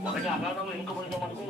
ఒకటి మనకు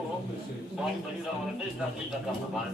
రావాలంటే బాగా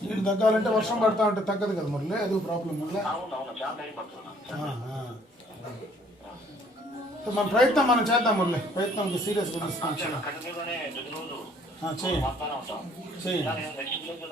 నీళ్ళు తగ్గాలంటే వర్షం పడతా ఉంటే తగ్గదు కదా మురళి? అది ప్రాబ్లం మురళి అవును మన ప్రయత్నం మనం చేద్దాం మురళి. ప్రయత్నం సీరియస్గా తీసుకుంటాం వాడుతూనే ఉంటాం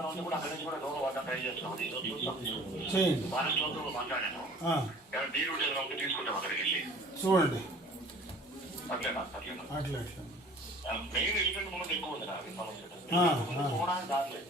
నేను కూడా అక్కడి నుంచి కూడా డోర్ వాడడం ట్రై చేస్తున్నాం ఈ రోజు చూస్తాం మాట్లాడాను ఉంటే తీసుకుంటాం అక్కడికి వెళ్ళి చూడండి అట్లేనా అట్లేనా అట్లా అట్లా మెయిన్ ఎలిఫెంట్ ముందు ఎక్కువ ఉంది నాకు సమస్య. పోవడానికి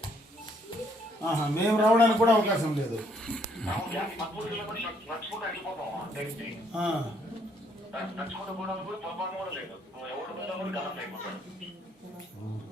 మేము రావడానికి కూడా అవకాశం లేదు నడుచుకుంటూ పోవడానికి కూడా పొరపాటు కూడా లేదు ఎవరు కూడా గలం అయిపోతాడు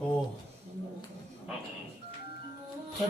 ఓ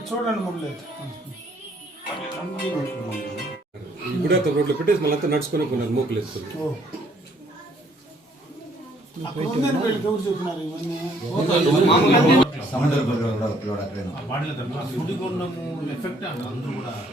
చూడండి మురళి గుడాత రోడ్లో పెట్టేసి మళ్ళీ అంతా నడుచుకొని పోయినారు మోకులు ఎత్తుకుని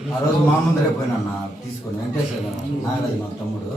ఆ రోజు మామందరే పోయినా తీసుకొని వెంకటేశ్వర నాగరాజు మా తమ్ముడు.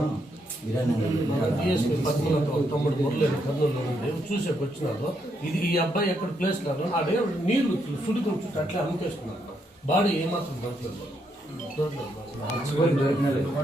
డిఎస్పీ పద్మనాథ తమ్ముడు మురళి కర్నూలులో ఉండి చూసేకి వచ్చినారు ఇది ఈ అబ్బాయి ఎక్కడ ప్లేస్ కాదు. ఆడే నీళ్ళు సుడికొని చుట్టూ అట్లే అమ్మకేస్తున్నారు. బాడీ ఏమాత్రం దొరకలేదు.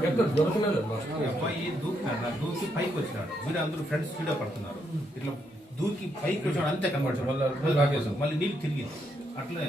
ఎక్కడ దొరకలేదు అబ్బాయి దూకినాడు దూకి పైకి వచ్చినాడు. అందరూ ఫ్రెండ్స్ పడుతున్నారు. ఇట్లా దూకి పైకి వచ్చాడు అంతే కనబడుతుంది మళ్ళీ మళ్ళీ నీళ్ళు తిరిగింది. అట్లే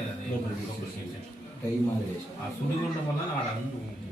టైం వేసి ఆ సుడిగుండం వల్ల ఆడ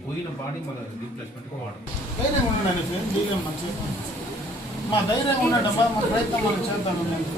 పోయిన బాడీ మళ్ళీ రీప్లేస్మెంట్ వాడు ధైర్యం ఉండండి ఫ్రెండ్ ధైర్యం మన చేద్దాం మా ధైర్యం ఉండండి అమ్మా మా ప్రయత్నం మనం చేద్దాం ఉండండి.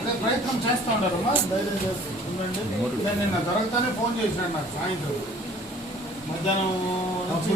అదే ప్రయత్నం చేస్తూ ఉండాలమ్మా ధైర్యం చేస్తూ ఉండండి. నేను నిన్న దొరకతానే ఫోన్ చేసినాడు నాకు సాయంత్రం. మధ్యాహ్నం నుంచి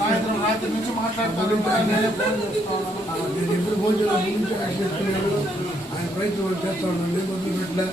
సాయంత్రం రాత్రి నుంచి మాట్లాడతాను. నేనే ఎప్పుడు భోజనం ఆయన ప్రయత్నం చేస్తా ఉన్నాను నేను వదిలిపెట్టలే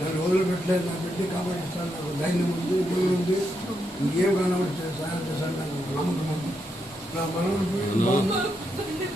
నేను వదిలిపెట్టలేదు నా బిడ్డ కాపాడిస్తాను నాకు ధైర్యం ఉంది దేవుడు ఉంది. ఇంకేం కనబడి సహాయం చేశాను నాకు నమ్మకం ఉంది. నా మనవడు.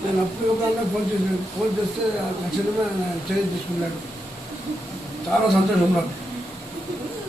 నేను అప్పుడు ఒక ఫోన్ చేశాను. ఫోన్ చేస్తే ఆ తక్షణమే ఆయన చేంజ్ తీసుకున్నాడు. చాలా సంతోషం నాకు ధైర్యం ఉండండి, ధైర్యం ఉండండి అమ్మా ధైర్యం ఆ ఉండండి.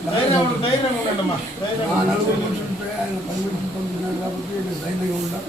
నలుగురు మనుషులుంటే ఆయన పది మనుషులు పంపినాడు కాబట్టి నేను ధైర్యంగా ఉంటా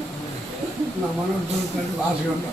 నా దొరుకుతాడు ఆశగా ఉంటా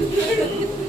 చికెన్ చేయడం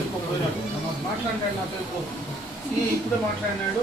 మాట్లాడాడు మాట్లాడినాడు నాతో ఇప్పుడు ఈ ఇప్పుడే మాట్లాడినాడు.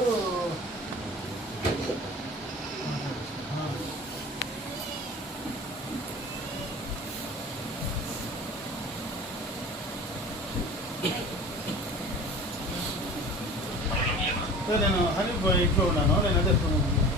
నేను హనీఫ్ ఇంట్లో ఉన్నాను నేను అదే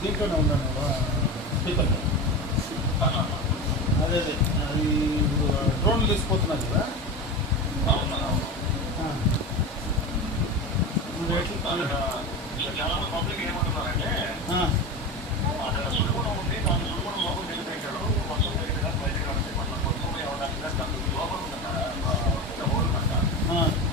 దీంట్లోనే ఉన్నాను స్పీకర్లో. అదే అదే అది డ్రోన్లు తీసుకుపోతున్నారు కదా. పబ్లిక్ ఏమంటున్నారంటే అక్కడ సుడిగుణం ఉంది దాని సుడిగుణం లోపల వెళ్ళిపోయాడు వర్షం దగ్గర బయటకు రావాలి మన కొంచెం ఎవరికి దాని లోపల ఉందంట హోల్ ఉందంట ఆ,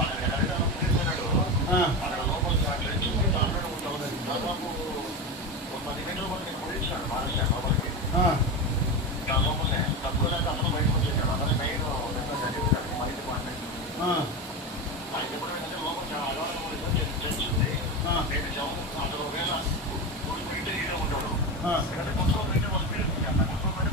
అక్కడ కరెక్ట్గా తీసుకెళ్ళాడు ఆ, అక్కడ లోపల అట్లా ఇచ్చి దాంట్లో ఉంటుంది దాదాపు ఒక పది మీటర్ల వరకు నేను పొడిచాను మహారాష్ట్ర లోపలికి ఆ, ఆ లోపలే తక్కువ లేక అసలు బయటకు వచ్చేసాడు అతను మెయిన్ మైండ్ డిపార్ట్మెంట్ ఆ, ఆయన ఎప్పుడు ఏంటంటే లోపల చాలా అలవాటు ఉంది చర్చ్ ఉంది ఆ, నేను జవం అసలు ఒకవేళ కూలిపోయింటే ఈడే ఉంటాడు ఆ. ఎందుకంటే కొంచెం అయితే వాళ్ళు స్పీడ్ ఉంది అంత కొంచెం పెట్టి పక్కన జవం అది అక్కడ కొంచెం పెట్టి కనపడాలి కనపడాలి అవును దాని వీడియో ఎక్కడ కొంచెం పెట్టి కనపడాలి ఎక్కడ మునిగిపోయాడో అక్కడే మళ్ళీ పక్కన కూడా ఆ. సో ఆ వీడియో దొరికితే కానీ ఆ చర్చ్లో కొంచెం బయటకు రాలేదు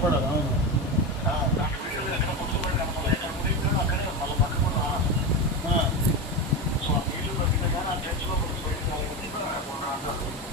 కూడా అంటారు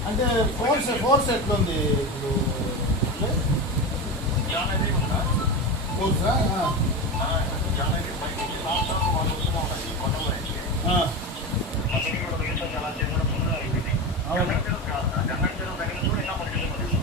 అంటే ఫోర్స్ ఫోర్స్ ఎట్లుంది ఇప్పుడు చాలా ఇది ఉందా కోర్సా చాలా పైకి నుంచి రాష్ట్రాలు వాళ్ళు వస్తూనే ఉన్నారు ఈ కొండల నుంచి అతనికి కూడా మిగతా చాలా చేయడం అయిపోయింది అవును. గంగ చెరువు కాదు గంగ చెరువు దగ్గర నుంచి కూడా ఇంకా పది కిలోమీటర్లు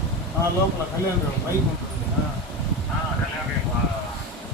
లోపల కళ్యాణ్ రావు బైక్ ఉంటుంది ఆ. ఆ, కళ్యాణి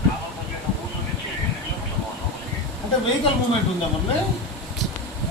కావాల్సి ఊళ్ళో నుంచి ఎన్ని కిలోమీటర్లు పోతున్నాం ఊరికి. అంటే వెహికల్ మూమెంట్ ఉందా మళ్ళీ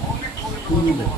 ఓన్లీ టూ వీలర్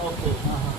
ఓకే ఆహా.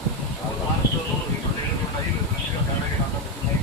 మహారాష్ట్రలో ఇప్పుడు నీళ్ళు ఉన్నాయి కృషిగా కర్ణాటక అంతా పెట్టున్నాయి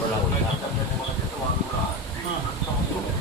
వాళ్ళు ఉన్నాయి కర్ణాటక వాళ్ళకి చెప్తే వాళ్ళు కూడా ఈ సమస్య ఉంది.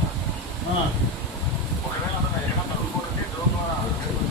ఆ. ఒకవేళ అతను ఏమైనా తగ్గుకోవడానికి డ్రోన్ ద్వారా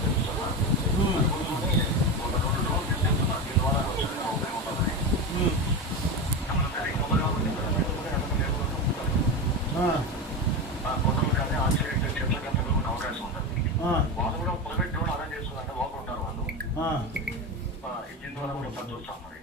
తెలుస్తామా? ఉమ్. ఒక రెండు డ్రోన్ తీసుకెళ్తున్నారు దీని ద్వారా కొంచెం ఉపయోగం ఉంటుంది ఉమ్. మనం సరిగ్గా మొదలు కాబట్టి అతను లేకుండా ఆ. ఆ కొడుకులు కానీ ఆశ్చర్య చెట్ల కంటే అవకాశం ఉంటుంది ఆ. వాళ్ళు కూడా ప్రైవేట్ డ్రోన్ అరేంజ్ చేసుకున్నారంటే లోపల ఉంటారు వాళ్ళు ఆ. ఆ, దీని ద్వారా కూడా పని చూస్తాం మరి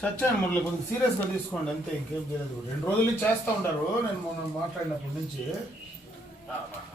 చచ్చాను మురళి కొద్దిగా సీరియస్గా తీసుకోండి అంతే ఇంకేం తెలియదు రెండు రోజులు చేస్తూ ఉంటారు నేను మొన్న మాట్లాడినప్పటి నుంచి.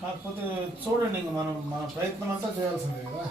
కాకపోతే చూడండి ఇంక మనం మన ప్రయత్నం అంతా చేయాల్సిందే కదా.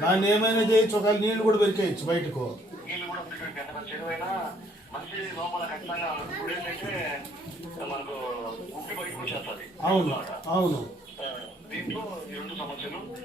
దాన్ని ఏమైనా చేయొచ్చు ఒకవేళ నీళ్ళు కూడా పెరికేయచ్చు బయటకు. నీళ్ళు కూడా పెరిగి ఎంత చెరువు అయినా మనిషి లోపల ఖచ్చితంగా ఇప్పుడు ఏంటంటే మనకు ఉప్పి బయటకు వచ్చేస్తుంది అవును అవును. ఆ, దీంట్లో ఈ రెండు సమస్యలు.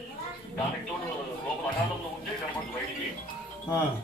దానికి తోడు లోపల అగాధంలో ఉంటే కనపడుతుంది బయటికి. ఆ.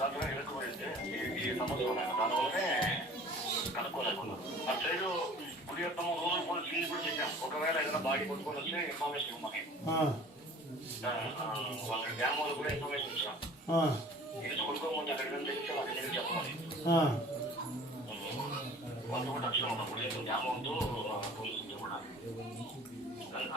దాంట్లో ఇరుక్కు వెళ్తే ఈ- సమస్య ఉన్నాయి. దానివల్లనే కనుక్కోలేకున్నారు. అటు సైడ్ గుడి అర్థం రోజు కూడా సీల్ కూడా చెప్పాం. ఒకవేళ ఏదైనా బాడీ కొట్టుకొని వస్తే ఇన్ఫర్మేషన్ ఇవ్వమని. ఆ. ఆ, ఆ, వాళ్ళ డ్యామ్ వాళ్ళు కూడా ఇన్ఫర్మేషన్ ఇచ్చాం.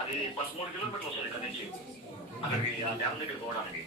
అది పదమూడు కిలోమీటర్లు వస్తుంది ఇక్కడ నుంచి. అక్కడికి ఆ డ్యామ్ పోవడానికి.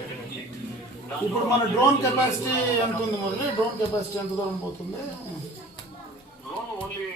దగ్గర నుంచి ఇప్పుడు మన డ్రోన్ కెపాసిటీ ఎంత ఉంది మురళి? డ్రోన్ కెపాసిటీ ఎంత దూరం పోతుంది? డ్రోన్ ఓన్లీ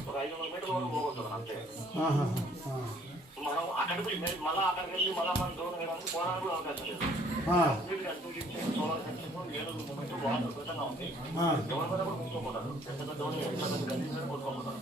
ఒక ఐదు వందల మీటర్ల వరకు పోగొడుతుంది అంతే. మనం అక్కడికి మళ్ళీ మళ్ళీ అక్కడికి వెళ్ళి మళ్ళీ మనం వేయడానికి పోవడానికి కూడా అవకాశం లేదు. ఆ. వీటికి అటు ఇచ్చే సోలార్ కనెక్షన్ ఏనుగు మూమెంట్ వాటర్ విధంగా ఉంది. ఆ. ఎవరి మీద కూడా కూర్చోకూడదు. పెద్ద పెద్ద వాళ్ళు ఎంత పెద్ద గల్లీ మీద కూర్చోకూడదు.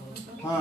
ఆ.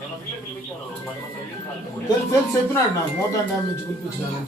నేను వీళ్ళు పిలిపించారు? పది మంది వెళ్ళి కాదు. తెలుసు తెలుసు చెప్పినాడు నాకు. మోటార్ డ్యామ్ నుంచి పిలిపించినాను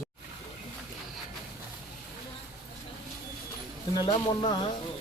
నిన్నలా మొన్న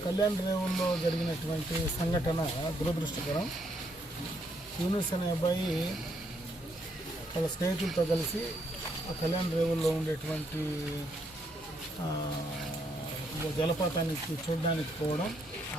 కళ్యాణ్ రేవుల్లో జరిగినటువంటి సంఘటన దురదృష్టకరం. యూనిస్ అనే అబ్బాయి వాళ్ళ స్నేహితులతో కలిసి ఆ కళ్యాణ్ రేవుల్లో ఉండేటువంటి జలపాతానికి చూడడానికి పోవడం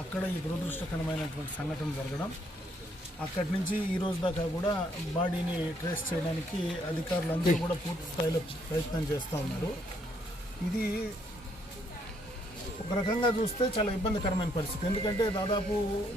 అక్కడ ఈ దురదృష్టకరమైనటువంటి సంఘటన జరగడం అక్కడి నుంచి ఈ రోజు దాకా కూడా బాడీని ట్రేస్ చేయడానికి అధికారులు అందరూ కూడా పూర్తి స్థాయిలో ప్రయత్నం చేస్తూ ఉన్నారు. ఇది ఒక రకంగా చూస్తే చాలా ఇబ్బందికరమైన పరిస్థితి. ఎందుకంటే దాదాపు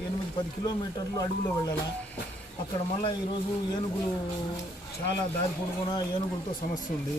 ఎనిమిది పది కిలోమీటర్లు అడవిలో వెళ్ళాలా? అక్కడ మళ్ళీ ఈరోజు ఏనుగులు చాలా దారి పొడుగునా ఏనుగులతో సమస్య ఉంది.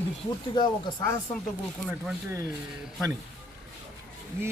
ఇది పూర్తిగా ఒక సాహసంతో కూడుకున్నటువంటి పని. ఈ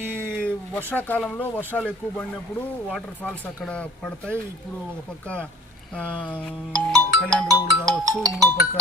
వర్షాకాలంలో వర్షాలు ఎక్కువ పడినప్పుడు వాటర్ ఫాల్స్ అక్కడ పడతాయి. ఇప్పుడు ఒక పక్క కళ్యాణ కళ్యాణ్ కావచ్చు ఇంకో పక్క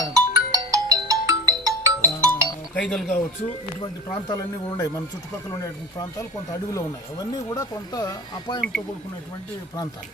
కైగలు కావచ్చు. ఇటువంటి ప్రాంతాలన్నీ కూడా ఉన్నాయి. మన చుట్టుపక్కల ఉండేటువంటి ప్రాంతాలు కొంత అడవిలో ఉన్నాయి. అవన్నీ కూడా కొంత అపాయంతో కూడుకున్నటువంటి ప్రాంతాలు.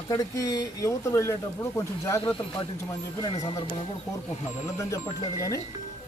అక్కడికి యువత వెళ్ళేటప్పుడు కొంచెం జాగ్రత్తలు పాటించమని చెప్పి నేను సందర్భంగా కూడా కోరుకుంటున్నాను. వెళ్ళొద్దని చెప్పట్లేదు కానీ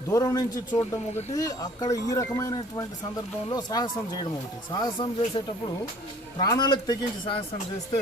దూరం నుంచి చూడడం ఒకటి అక్కడ ఈ రకమైనటువంటి సందర్భంలో సాహసం చేయడం ఒకటి. సాహసం చేసేటప్పుడు ప్రాణాలకు తెగించి సాహసం చేస్తే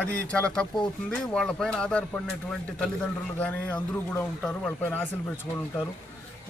అది చాలా తప్పు అవుతుంది. వాళ్ళపైన ఆధారపడినటువంటి తల్లిదండ్రులు కానీ అందరూ కూడా ఉంటారు వాళ్ళపైన ఆశలు పెంచుకొని ఉంటారు.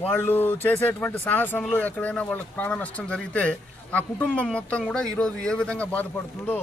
వాళ్ళు చేసేటువంటి సాహసంలో ఎక్కడైనా వాళ్ళకి ప్రాణ నష్టం జరిగితే ఆ కుటుంబం మొత్తం కూడా ఈరోజు ఏ విధంగా బాధపడుతుందో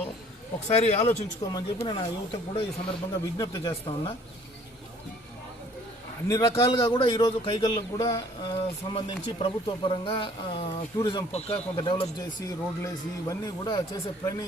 ఒకసారి ఆలోచించుకోమని చెప్పి నేను ఆ యువతకు కూడా ఈ సందర్భంగా విజ్ఞప్తి చేస్తా ఉన్నా. అన్ని రకాలుగా కూడా ఈరోజు కైగళ్ళకు కూడా సంబంధించి ప్రభుత్వ పరంగా టూరిజం పక్క కొంత డెవలప్ చేసి రోడ్లు వేసి ఇవన్నీ కూడా చేసే పని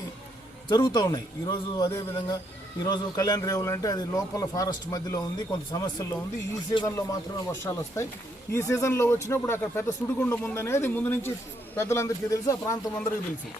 జరుగుతూ ఉన్నాయి. ఈరోజు అదేవిధంగా ఈరోజు కళ్యాణ్ రేవులు అంటే అది లోపల ఫారెస్ట్ మధ్యలో ఉంది కొంత సమస్యల్లో ఉంది. ఈ సీజన్లో మాత్రమే వర్షాలు వస్తాయి. ఈ సీజన్లో వచ్చినప్పుడు అక్కడ పెద్ద సుడిగుండం ఉందనేది ముందు నుంచి పెద్దలందరికీ తెలుసు ఆ ప్రాంతం అందరికీ తెలుసు.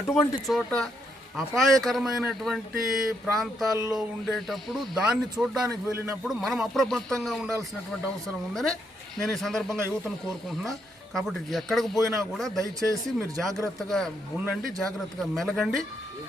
అటువంటి చోట అపాయకరమైనటువంటి ప్రాంతాల్లో ఉండేటప్పుడు దాన్ని చూడడానికి వెళ్ళినప్పుడు మనం అప్రమత్తంగా ఉండాల్సినటువంటి అవసరం ఉందని నేను ఈ సందర్భంగా యువతను కోరుకుంటున్నా. కాబట్టి ఎక్కడికి పోయినా కూడా దయచేసి మీరు జాగ్రత్తగా ఉండండి జాగ్రత్తగా మెలగండి.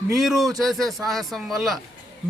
మీరు చేసే సాహసం వల్ల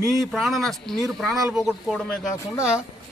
మీ ప్రాణ నష్ట మీరు ప్రాణాలు పోగొట్టుకోవడమే కాకుండా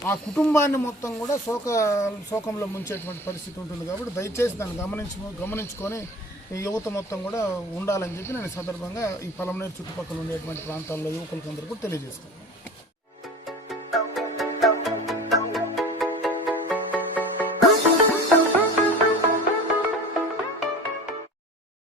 ఆ కుటుంబాన్ని మొత్తం కూడా శోక శోకంలో ముంచేటువంటి పరిస్థితి ఉంటుంది. కాబట్టి దయచేసి దాన్ని గమనించు గమనించుకొని ఈ యువత మొత్తం కూడా ఉండాలని చెప్పి నేను సందర్భంగా ఈ పలమనేరు చుట్టుపక్కల ఉండేటువంటి ప్రాంతాల్లో యువకులకు అందరికీ తెలియజేస్తాను